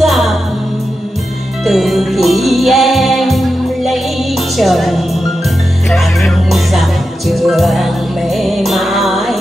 cảm từ khi em lấy chồng, anh dặm trường mê mãi.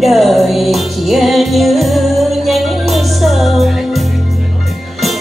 Đời chia như nhánh sông.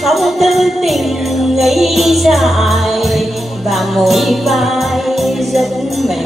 Không tư tình ngây dài và mỗi vai rất mẹ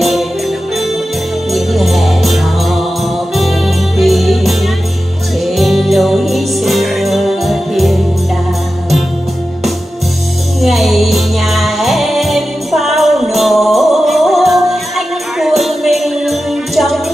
down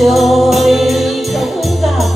rồi không gặp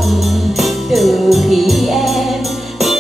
từ khi em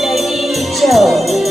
đây trở.